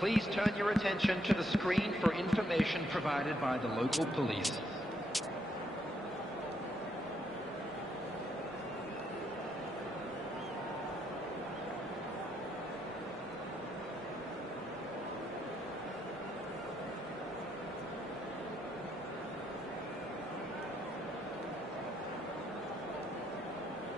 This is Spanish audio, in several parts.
Please turn your attention to the screen for information provided by the local police.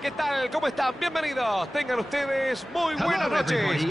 Hola, ¿qué tal? ¿Cómo están? Bienvenidos. Tengan ustedes muy buenas noches.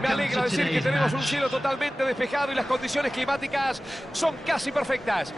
Me alegra decir que tenemos un cielo totalmente despejado y las condiciones climáticas son casi perfectas.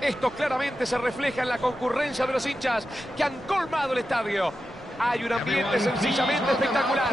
Esto claramente se refleja en la concurrencia de los hinchas que han colmado el estadio. Hay un ambiente sencillamente espectacular.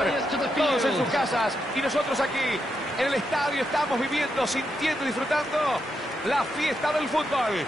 Todos en sus casas y nosotros aquí en el estadio estamos viviendo, sintiendo y disfrutando la fiesta del fútbol.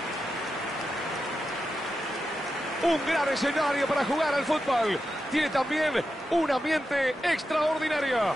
Un gran escenario para jugar al fútbol. Tiene también un ambiente extraordinario.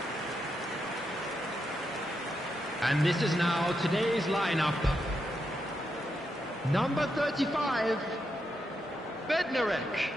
And this is now today's lineup. Number 35, Bednarek.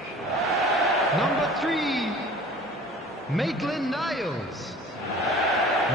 Number 3, Maitland Niles.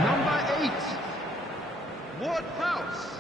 Number 8, Ward Prowse.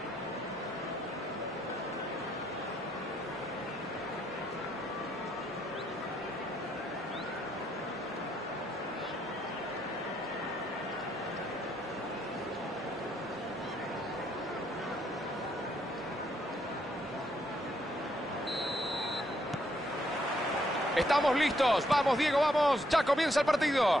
Estamos listos. Vamos, Diego, vamos. Ya comienza el partido.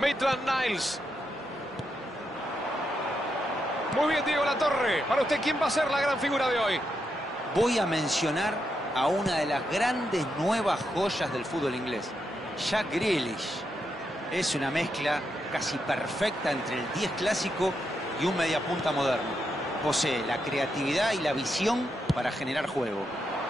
Maitland Niles. Muy bien, Diego La Torre. Para usted, ¿quién va a ser la gran figura de hoy? Voy a mencionar a una de las grandes nuevas joyas del fútbol inglés, Jack Grealish. Es una mezcla casi perfecta entre el 10 clásico y un mediapunta moderno. Posee la creatividad y la visión para generar juego.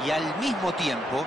Y al mismo tiempo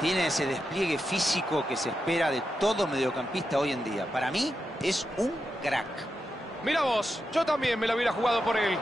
tiene ese despliegue físico que se espera de todo mediocampista hoy en día. Para mí es un crack. Mira vos, yo también me la hubiera jugado por él.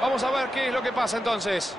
Vamos a ver qué es lo que pasa entonces.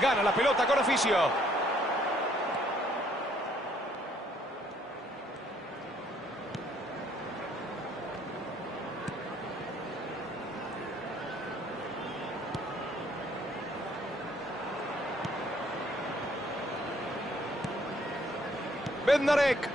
Gana la pelota con oficio. Bednarek.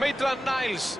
Maitland Niles.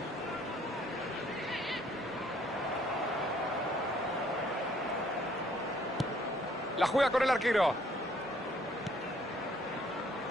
La juega con el arquero.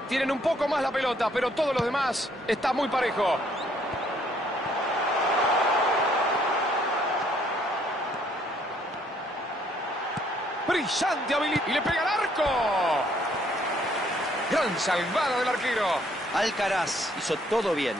Tienen un poco más la pelota, pero todos los demás está muy parejo. Brillante habilidad. Y le pega al arco. Gran salvada del arquero. Alcaraz hizo todo bien.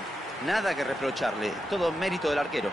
Nada que reprocharle. Todo mérito del arquero.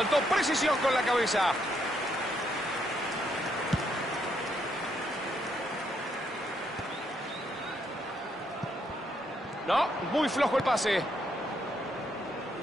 faltó precisión con la cabeza. No, muy flojo el pase.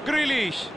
Grealish.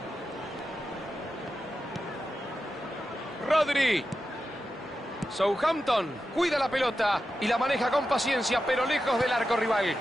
Rodri. Southampton cuida la pelota y la maneja con paciencia, pero lejos del arco rival.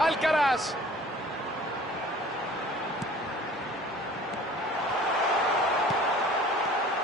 Alcaraz.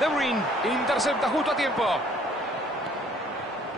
De Bruyne intercepta justo a tiempo.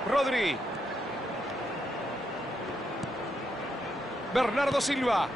Rodri. Bernardo Silva.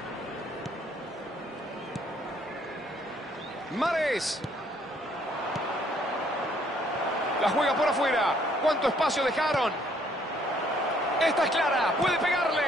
Mares. La juega por afuera. ¿Cuánto espacio dejaron? Esta es clara. Puede pegarle.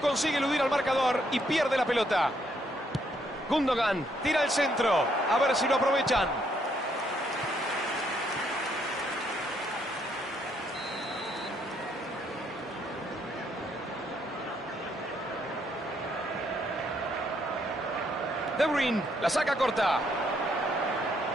Consigue eludir al marcador y pierde la pelota. Gundogan tira el centro. A ver si lo aprovechan. De Bruyne la saca corta.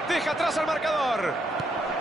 Deja atrás al marcador.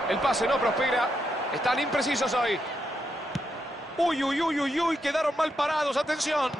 El pase no prospera. Están imprecisos hoy. Uy, uy, uy, uy, uy, quedaron mal parados. Atención.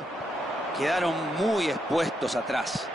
Quedaron muy expuestos atrás.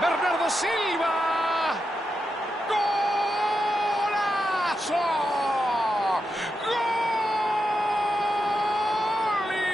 Bernardo Silva. ¡Golazo! ¡Gol!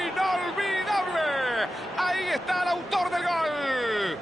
¡Inolvidable! Ahí está el autor del gol.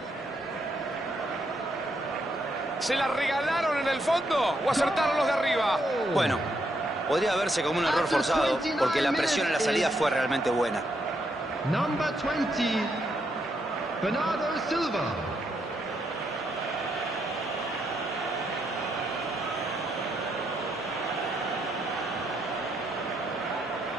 ¿Se la regalaron en el fondo o acertaron los de arriba? Bueno, podría verse como un error forzado porque la presión en la salida fue realmente buena. Number 20, Bernardo Silva.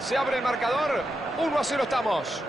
Se abre el marcador. 1 a 0 estamos.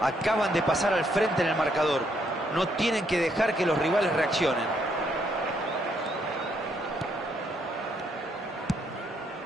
Acaban de pasar al frente en el marcador. No tienen que dejar que los rivales reaccionen.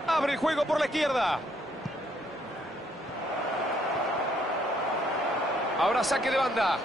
Abre el juego por la izquierda. Ahora saque de banda.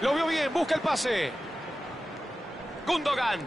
Lo vio bien, busca el pase. Gundogan.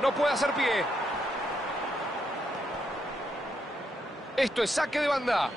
No puede hacer pie. Esto es saque de banda.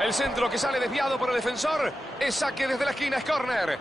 El centro que sale desviado por el defensor es saque desde la esquina, es córner.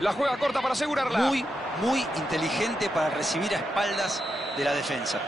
La juega corta para asegurarla. Muy, muy inteligente para recibir a espaldas de la defensa.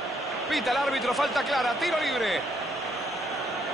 Pita el árbitro, falta clara, tiro libre.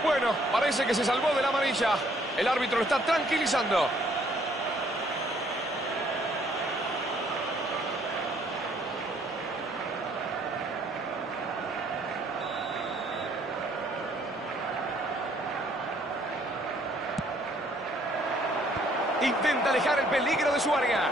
Bueno, parece que se salvó de la amarilla. El árbitro lo está tranquilizando. Intenta alejar el peligro de su área.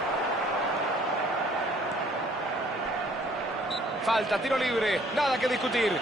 Falta, tiro libre, nada que discutir.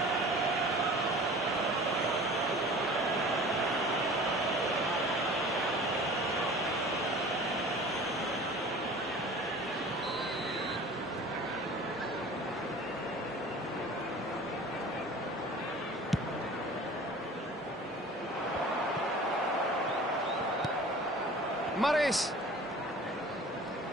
Mares.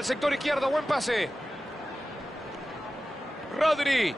Al sector izquierdo, buen pase. Rodri.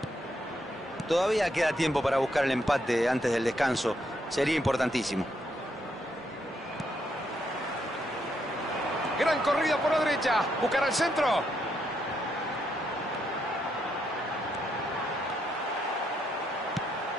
Todavía queda tiempo para buscar el empate antes del descanso. Sería importantísimo. Gran corrida por la derecha. Buscará el centro.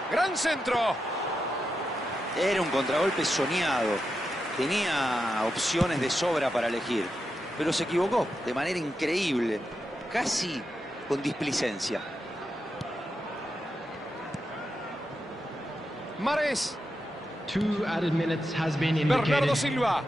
Gran centro. Era un contragolpe soñado. Tenía opciones de sobra para elegir. Pero se equivocó de manera increíble. Casi con displicencia. Mares. Two added minutes has been Bernardo. Silva.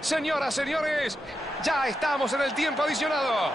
Señoras, señores, ya estamos en el tiempo adicionado.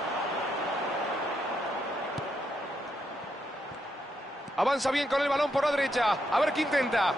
Avanza bien con el balón por la derecha. A ver qué intenta.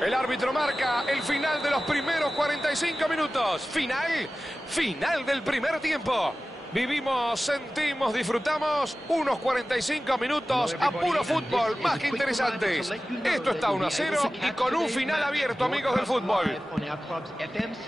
El árbitro marca el final de los primeros 45 minutos. Final, final del primer tiempo. Vivimos, sentimos, disfrutamos unos 45 minutos a puro fútbol, más que interesantes. Esto está 1 a 0 y con un final abierto, amigos del fútbol.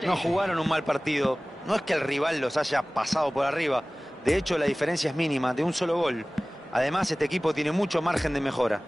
No jugaron un mal partido. No es que el rival los haya pasado por arriba. De hecho, la diferencia es mínima, de un solo gol. Además, este equipo tiene mucho margen de mejora.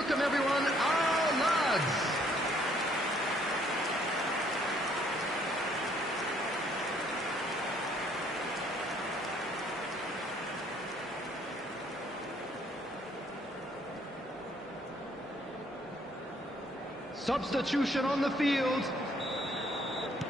Welcome everyone, our lads. Substitution on the field.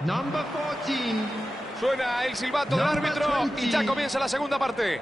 Number 14, Suena el silbato del árbitro y ya comienza la segunda parte.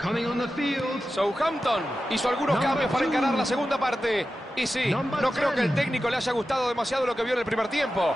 Coming on the field. Southampton hizo algunos Number cambios para two. encarar la segunda parte. Y sí, Number no creo que el técnico le haya gustado demasiado lo que vio en el primer tiempo.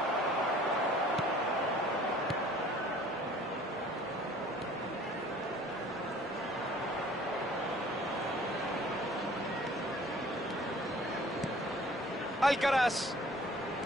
Alcaraz.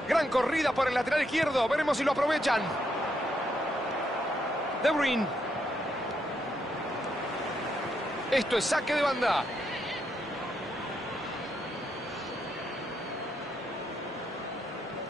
Gran corrida por el lateral izquierdo. Veremos si lo aprovechan. De Bruyne. Esto es saque de banda.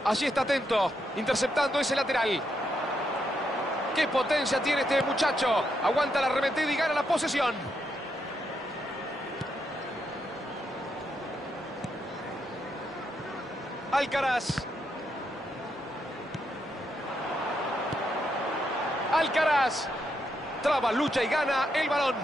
Allí está atento, interceptando ese lateral. ¡Qué potencia tiene este muchacho! Aguanta la arremetida y gana la posesión. Alcaraz. Alcaraz. Traba, lucha y gana el balón.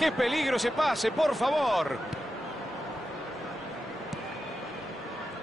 ¡Qué peligro ese pase, por favor!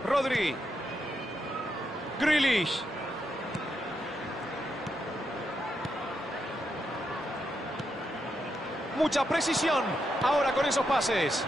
Rodri. Grealish. Mucha precisión ahora con esos pases.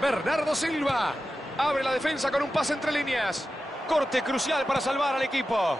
Bernardo Silva abre la defensa con un pase entre líneas. Corte crucial para salvar al equipo.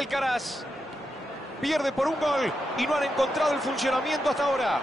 Alcaraz pierde por un gol y no han encontrado el funcionamiento hasta ahora.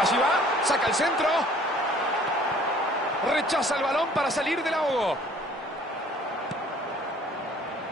Allí va, saca el centro. Rechaza el balón para salir del ahogo.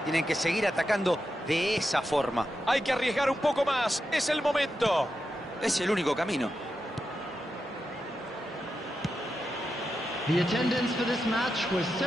Tienen que seguir atacando de esa forma. Hay que arriesgar un poco más. Es el momento. Es el único camino.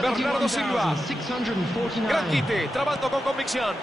Bernardo Silva. 71,649. Gran quite, trabando con convicción.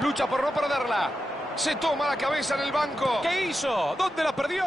Lucha por no perderla. Se toma la cabeza en el banco. ¿Qué hizo? ¿Dónde la perdió?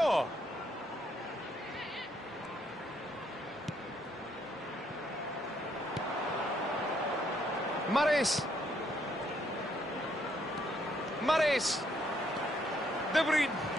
Mares. Mares. De Bruyne.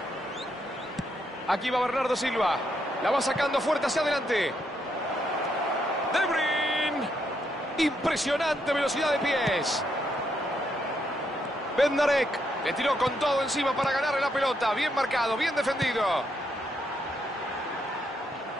Aquí va Bernardo Silva. La va sacando fuerte hacia adelante. De Bruyne. Impresionante velocidad de pies. Bendarek. Le tiró con todo encima para ganarle la pelota. Bien marcado, bien defendido.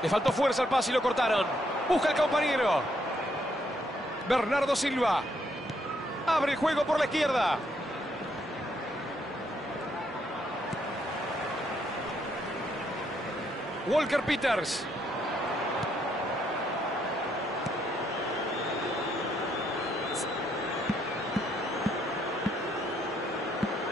Le faltó fuerza al pase y lo cortaron. Busca el compañero. Bernardo Silva. Abre el juego por la izquierda. Walker Peters.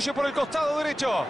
distribuye por el costado derecho.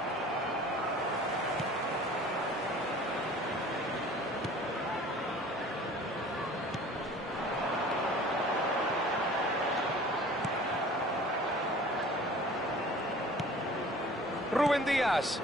Rubén Díaz.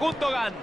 Gundogan.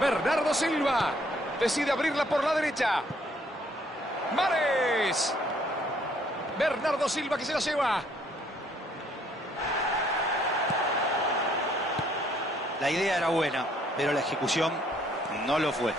Bernardo Silva. Decide abrirla por la derecha. Mares. Bernardo Silva que se la lleva. La idea era buena, pero la ejecución no lo fue.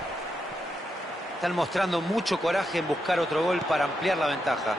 Están mostrando mucho coraje en buscar otro gol para ampliar la ventaja.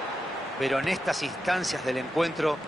Pero en estas instancias del encuentro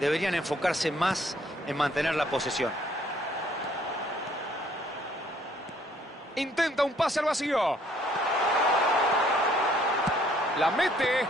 deberían enfocarse más en mantener la posesión. Intenta un pase al vacío. La mete.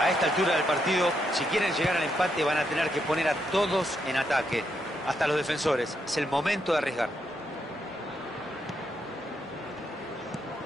A esta altura del partido, si quieren llegar al empate, van a tener que poner a todos en ataque. Hasta los defensores. Es el momento de arriesgar.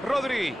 Rodri.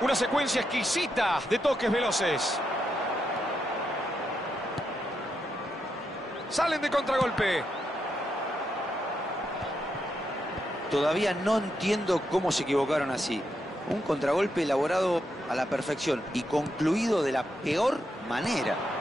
Una secuencia exquisita de toques veloces. Salen de contragolpe. Todavía no entiendo cómo se equivocaron así. Un contragolpe elaborado a la perfección y concluido de la peor manera.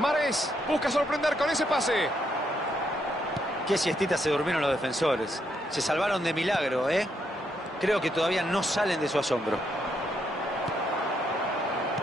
Mares busca sorprender con ese pase. Qué siestita se durmieron los defensores. Se salvaron de milagro, ¿eh? Creo que todavía no salen de su asombro.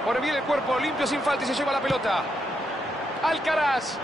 Pone bien el cuerpo, limpio sin falta y se lleva la pelota. Alcaraz.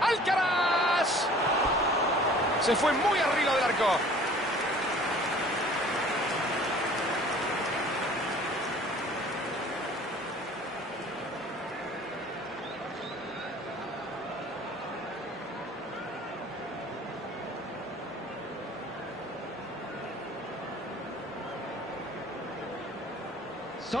Alcaraz. Se fue muy arriba del arco.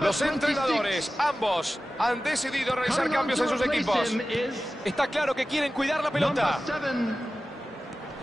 Los 26. entrenadores, ambos, han decidido realizar cambios en sus equipos. Está claro que quieren cuidar la pelota.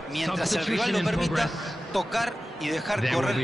Mientras el rival lo permita, tocar y dejar correr.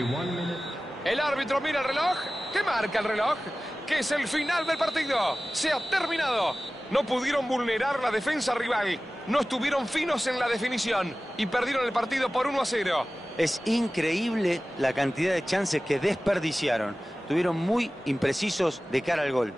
El árbitro mira el reloj. ¿Qué marca el reloj? Que es el final del partido. Se ha terminado. No pudieron vulnerar la defensa rival. No estuvieron finos en la definición. Y perdieron el partido por 1 a 0. Es increíble la cantidad de chances que desperdiciaron. Tuvieron muy imprecisos de cara al gol.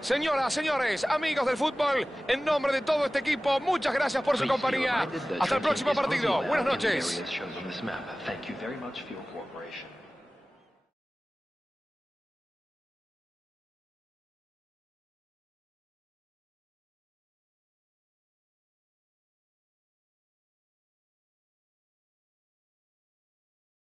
Señoras, señores, amigos del fútbol, en nombre de todo este equipo, muchas gracias por su compañía. Hasta el próximo partido. Buenas noches.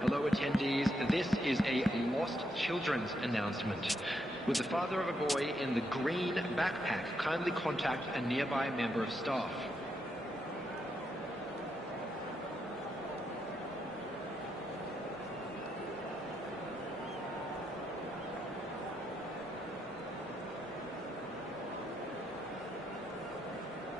Fellow attendees, this is a lost children's announcement. Would the father of a boy in the green backpack, kindly contact a nearby member of staff.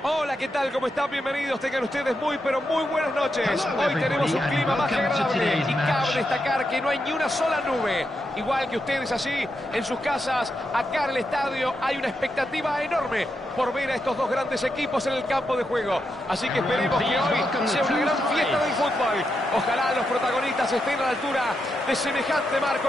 Hola, ¿qué tal? ¿Cómo están? Bienvenidos. Tengan ustedes muy, pero muy buenas noches. Hoy tenemos un clima más que agradable y cabe destacar que no hay ni una sola nube. Igual que ustedes allí en sus casas, acá en el estadio hay una expectativa enorme por ver a estos dos grandes equipos en el campo de juego. Así que esperemos que hoy sea una gran fiesta del fútbol. Ojalá los protagonistas estén a la altura de semejante marco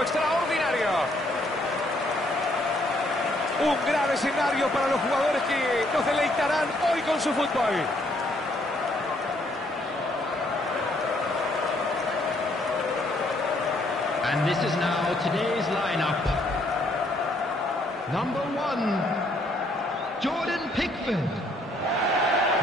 extraordinario. Un gran escenario para los jugadores que nos deleitarán hoy con su fútbol. And this is now today's lineup. Number one, Jordan Pickford.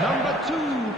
Number two,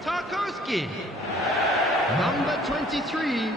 Tarkowski. Number 23,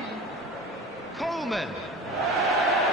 Coleman.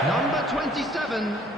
Number 27,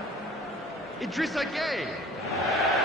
Idrissa Gay.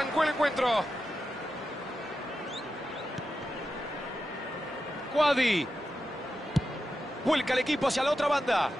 Arrancó el encuentro. Cuadi. Vuelca el equipo hacia la otra banda.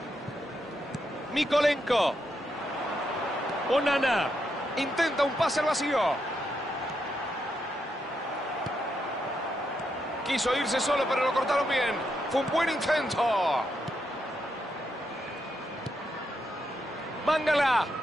Mikolenko. Onana. Intenta un pase al vacío. Quiso irse solo, pero lo cortaron bien. Fue un buen intento. Mangala.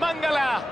Mangala.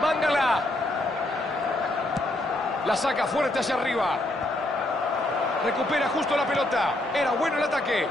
Mangala. La saca fuerte hacia arriba. Recupera justo la pelota. Era bueno el ataque.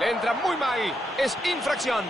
Le entra muy mal. Es infracción.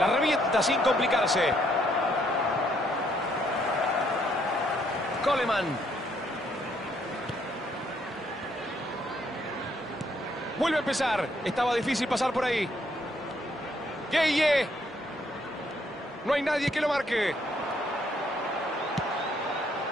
La revienta sin complicarse. Coleman. Vuelve a empezar. Estaba difícil pasar por ahí. Gueye. No hay nadie que lo marque.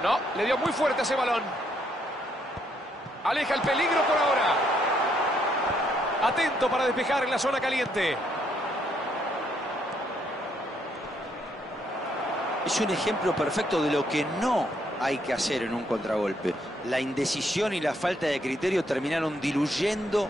No, le dio muy fuerte ese balón. Aleja el peligro por ahora. Atento para despejar en la zona caliente. Es un ejemplo perfecto de lo que no hay que hacer en un contragolpe. La indecisión y la falta de criterio terminaron diluyendo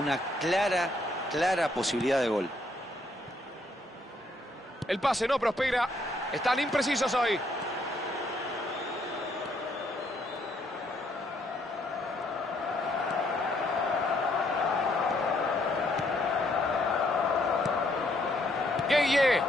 una clara, clara posibilidad de gol. El pase no prospera. Están imprecisos hoy. Gueye.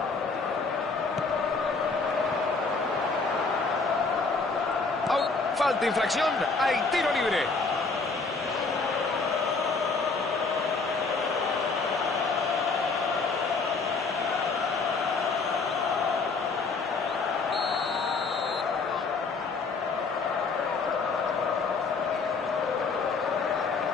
Falta infracción. Tiro libre.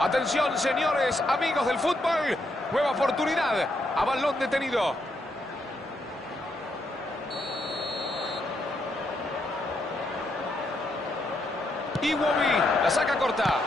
Atención, señores, amigos del fútbol. Nueva oportunidad. A balón detenido. Iwobi, la saca corta.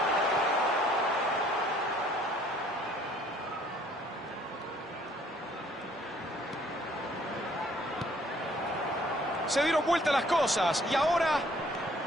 Se dieron vuelta las cosas y ahora...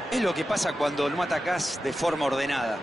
Es lo que pasa cuando no atacás de forma ordenada.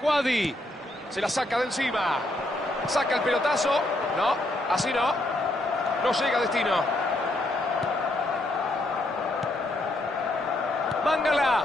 Cuadi se la saca de encima. Saca el pelotazo. No, así no. No llega a destino. Mangala.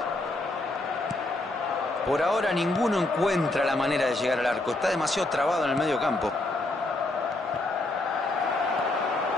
Por ahora ninguno encuentra la manera de llegar al arco. Está demasiado trabado en el medio campo.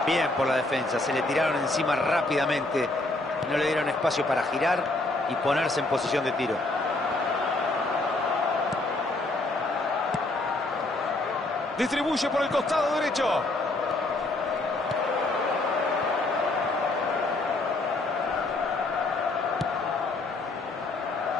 Bien por la defensa. Se le tiraron encima rápidamente. No le dieron espacio para girar y ponerse en posición de tiro. Distribuye por el costado derecho.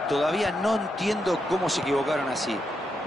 Todavía no entiendo cómo se equivocaron así.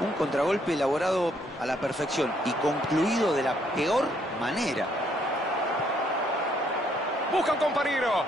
Un contragolpe elaborado a la perfección y concluido de la peor manera. Busca un compañero.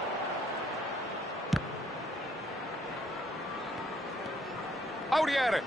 Aurier.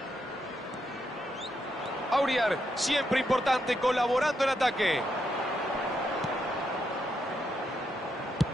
Aurier, siempre importante, colaborando en ataque.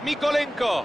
Mikolenko.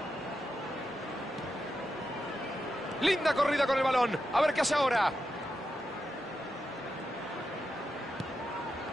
Linda corrida con el balón. A ver qué hace ahora.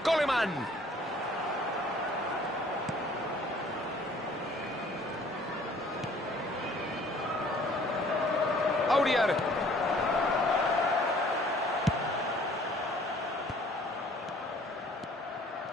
Coleman. Aurier.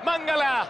Mangala.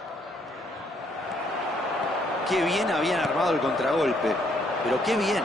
Qué bien habían armado el contragolpe. Pero qué bien.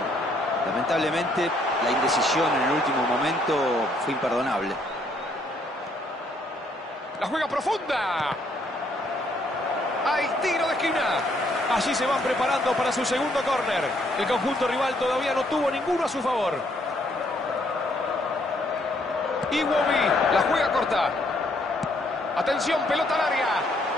Lamentablemente, la indecisión en el último momento fue imperdonable. La juega profunda. Hay tiro de esquina. Allí se van preparando para su segundo córner. El conjunto rival todavía no tuvo ninguno a su favor. Iwobi la juega corta. Atención, pelota al área.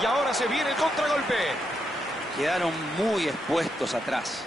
Y ahora se viene el contragolpe. Quedaron muy expuestos atrás.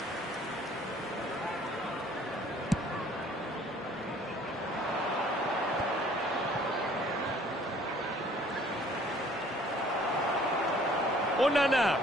Onana.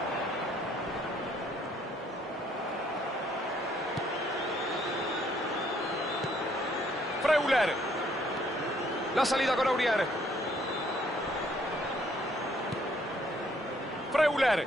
Freuler. La salida con Aurier. Freuler.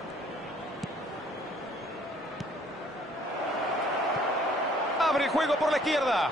Abre el juego por la izquierda.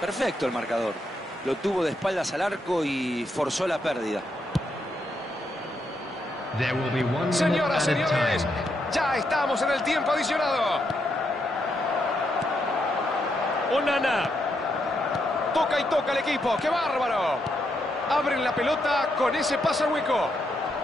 Perfecto el marcador. Lo tuvo de espaldas al arco y forzó la pérdida. Señoras, señores, ya estamos en el tiempo adicionado. Onana. Toca y toca el equipo. ¡Qué bárbaro! Abren la pelota con ese pase al hueco.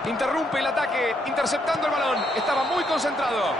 Interrumpe el ataque, interceptando el balón. Estaba muy concentrado.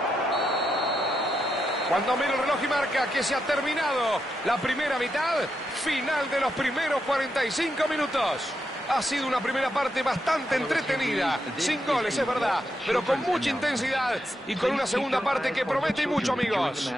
Cuando mira el reloj y marca que se ha terminado la primera mitad, final de los primeros 45 minutos. Ha sido una primera parte bastante entretenida, sin goles, es verdad, pero con mucha intensidad y con una segunda parte que promete mucho, amigos.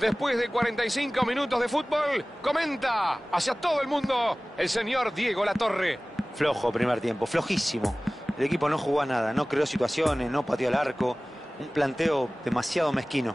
Después de 45 minutos de fútbol, comenta hacia todo el mundo el señor Diego Latorre. Flojo primer tiempo, flojísimo. El equipo no jugó a nada, no creó situaciones, no pateó el arco. Un planteo demasiado mezquino.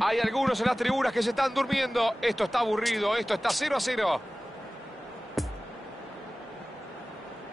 Hay algunos en las tribunas que se están durmiendo. Esto está aburrido, esto está 0 a 0.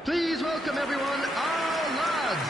Please welcome everyone, our lads.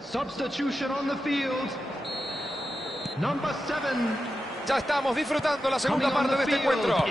Substitution on the field. Number seven. Ya estamos disfrutando la segunda parte de este encuentro.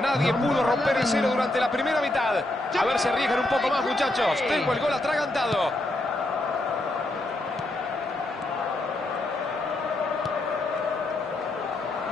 Nadie pudo romper el 11. cero durante la primera mitad. A ver si arriesgan un poco más, muchachos. Tengo el gol atragantado.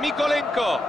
Mikolenko.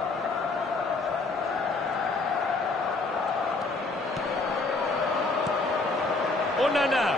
Onana.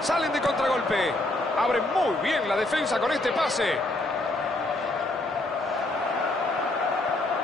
Salen de contragolpe. Abre muy bien la defensa con este pase.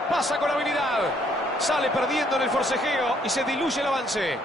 Pasa con habilidad. Sale perdiendo en el forcejeo y se diluye el avance.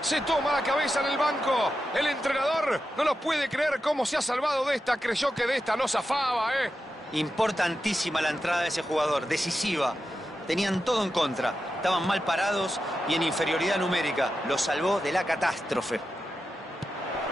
Se toma la cabeza en el banco. El entrenador no lo puede creer cómo se ha salvado de esta. Creyó que de esta no zafaba, ¿eh? Importantísima la entrada de ese jugador, decisiva. Tenían todo en contra, estaban mal parados y en inferioridad numérica. Lo salvó de la catástrofe.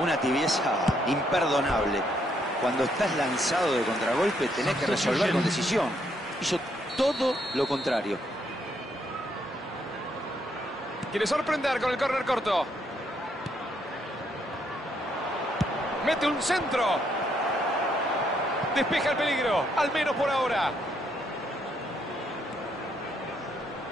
Una tibieza imperdonable. Cuando estás lanzado de contragolpe tenés que resolver con decisión. Hizo todo lo contrario. Quiere sorprender con el córner corto. Mete un centro. Despeja el peligro, al menos por ahora.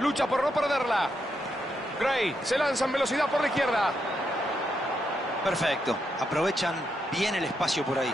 Lucha por no perderla. Gray se lanza en velocidad por la izquierda. Perfecto. Aprovechan bien el espacio por ahí.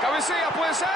Cabecea, puede ser.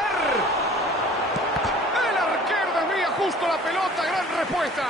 El arquero desvía justo la pelota. Gran respuesta.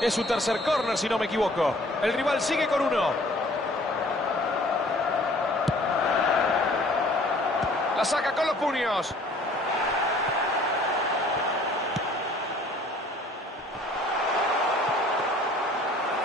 Es su tercer córner, si no me equivoco. El rival sigue con uno. La saca con los puños.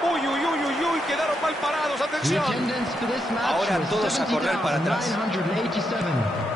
Uy, uy, uy, uy, uy, quedaron mal parados. Atención. Ahora todos a correr para atrás. 70,987.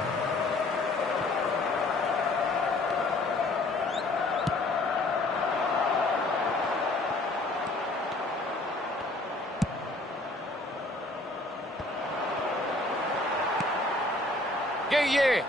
Gueye.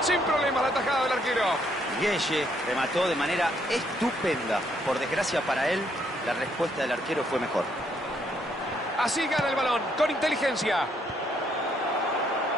Sin problema la tajada del arquero. Remató de manera estupenda. Por desgracia para él, la respuesta del arquero fue mejor. Así gana el balón, con inteligencia.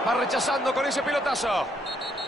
Va rechazando con ese pelotazo.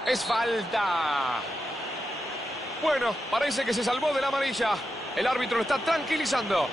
Es falta. Bueno, parece que se salvó de la amarilla. El árbitro lo está tranquilizando.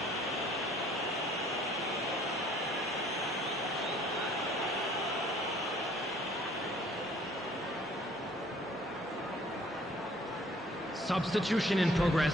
Substitution in progress.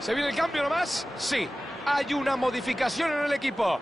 ¿Se viene el cambio nomás? Sí. Hay una modificación en el equipo.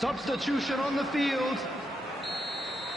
Substitution on the field.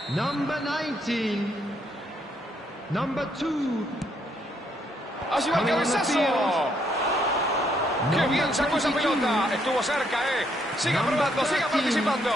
Number 19. Number 2. Allí va el cabezazo. ¡Qué bien sacó esa 22. pelota! Estuvo cerca, ¿eh? Siga probando, siga 13. participando.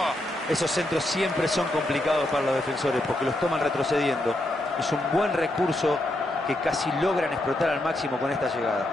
Esos centros siempre son complicados para los defensores porque los toman retrocediendo. Es un buen recurso que casi logran explotar al máximo con esta llegada.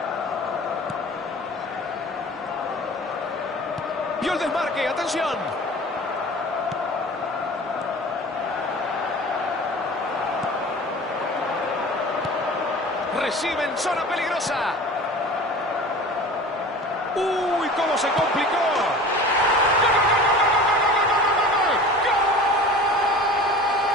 Vio el desmarque, atención. Recibe zona peligrosa. Uy, cómo se complicó.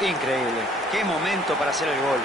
Increíble. Qué momento para hacer el gol.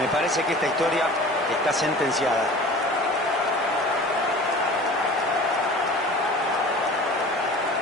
Me parece que esta historia está sentenciada.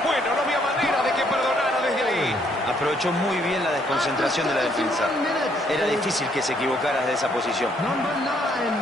Bueno, no había manera de que perdonara desde ahí. Muy bien la desconcentración de la defensa. Era difícil que se equivocara de esa posición. Number nine,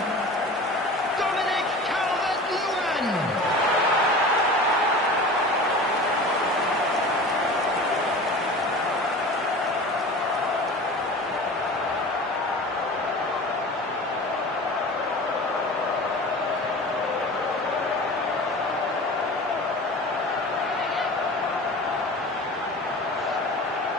Dominic Calvert-Lewin.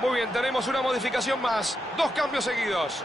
Muy bien, tenemos una modificación más. Dos cambios seguidos.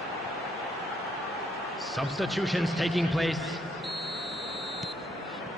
Substitutions taking place.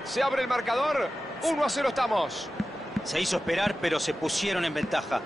Se abre el marcador. 1 a 0 estamos. Se hizo esperar, pero se pusieron en ventaja.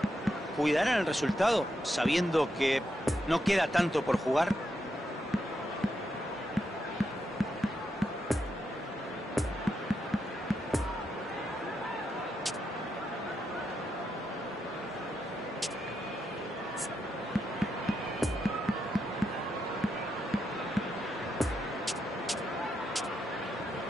¿Cuidarán el resultado sabiendo que no queda tanto por jugar?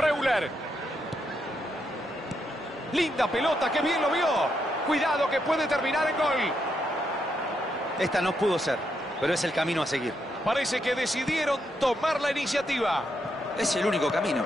Freuler. Linda pelota, que bien lo vio. Cuidado que puede terminar en gol. Esta no pudo ser, pero es el camino a seguir. Parece que decidieron tomar la iniciativa. Es el único camino.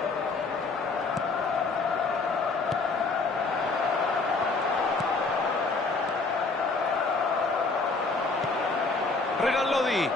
Renan Lodi.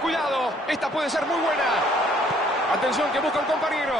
Cuidado, esta puede ser muy buena. Atención que busca un compañero.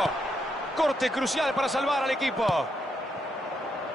Corte crucial para salvar al equipo.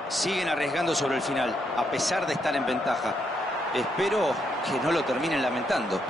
Siguen arriesgando sobre el final, a pesar de estar en ventaja. Espero que no lo terminen lamentando.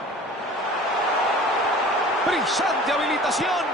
Brillante habilitación.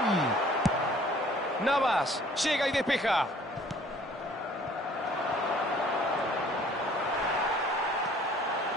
Navas llega y despeja.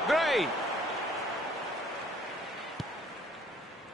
Gray.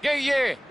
Gueye.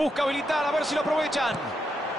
Busca habilitar a ver si lo aprovechan.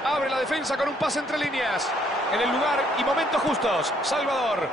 Abre la defensa con un pase entre líneas. En el lugar y momentos justos. Salvador.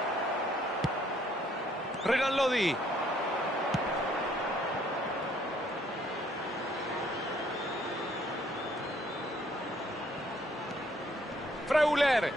Renan Lodi. Freuler.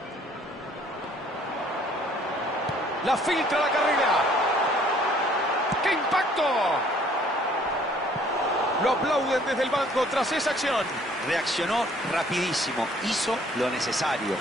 La filtra la carrera. ¡Qué impacto! Lo aplauden desde el banco tras esa acción. Reaccionó rapidísimo, hizo lo necesario.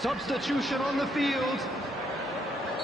Substitution on the field.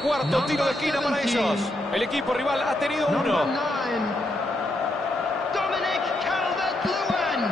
Cuarto tiro de esquina para ellos. El equipo rival ha tenido Number uno. nine, Dominic Calvert-Lewin.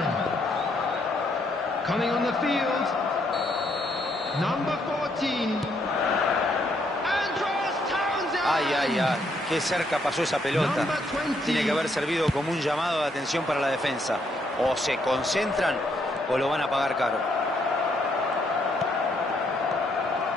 Coming on the field, number 14, Ay, ay, ay. Qué cerca pasó esa pelota. Number 20. Tiene que haber servido como un llamado de atención para la defensa. O se concentran o lo van a pagar caro.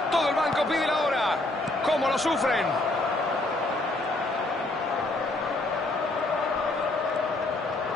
Todo el banco pide la hora. ¿Cómo lo sufren?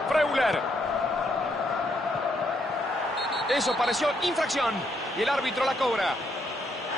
Freuler. Eso pareció infracción. Y el árbitro la cobra.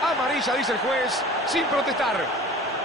Amarilla, dice el juez, sin protestar.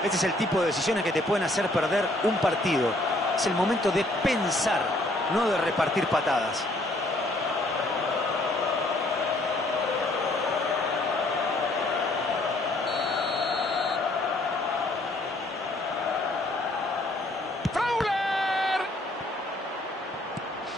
Este es el tipo de decisiones que te pueden hacer perder un partido. Es el momento de pensar, no de repartir patadas. ¡Frauler!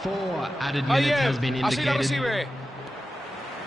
Four added Ahí minutes has es, been así la recibe.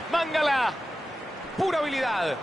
Mangala. Pura habilidad.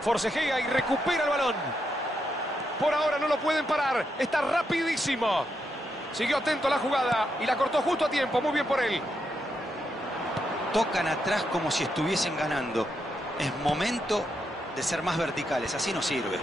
Forcejea y recupera el balón. Por ahora no lo pueden parar. Está rapidísimo. Siguió atento la jugada y la cortó justo a tiempo. Muy bien por él. Tocan atrás como si estuviesen ganando. Es momento de ser más verticales. Así nos sirve.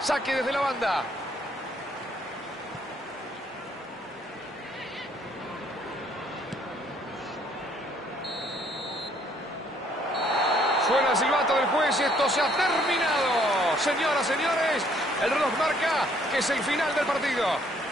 Saque desde la banda. Suena el silbato del juez y esto se ha terminado. Señoras, señores, el reloj marca que es el final del partido.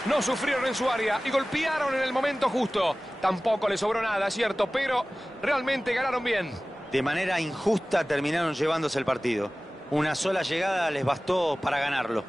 No sufrieron en su área y golpearon en el momento justo. Tampoco le sobró nada, cierto, pero realmente ganaron bien. De manera injusta terminaron llevándose el partido. Una sola llegada les bastó para ganarlo.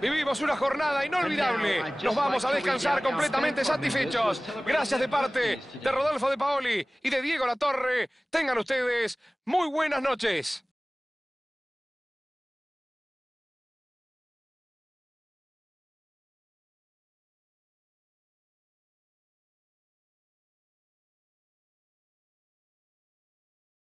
Vivimos una jornada inolvidable. Nos vamos a descansar completamente satisfechos. Gracias de parte de Rodolfo de Paoli y de Diego Latorre. Tengan ustedes muy buenas noches.